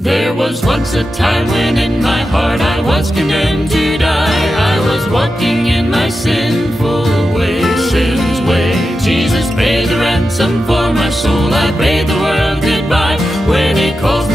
There was once a time when in my heart I was condemned to die. I was walking in my sinful way, sin's way. Jesus paid the ransom for my soul. I bade the world goodbye. When He calls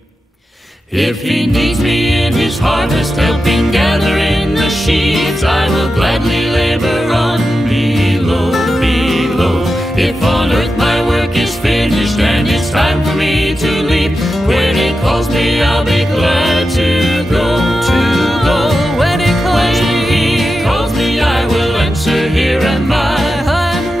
If he needs me in his harvest, helping gather in the sheaves, I will gladly labor on below, below. If on earth my work is finished and it's time for me to leave, when he calls me, I'll be glad to go, to go. When He calls When me, calls me, I will answer, here am I. I'm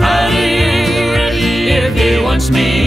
ready. ready if he wants me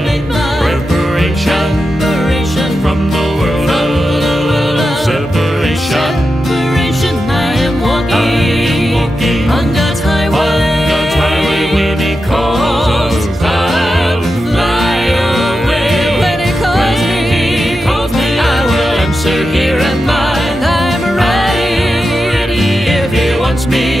answer. Here am I. I'm ready. ready if He wants me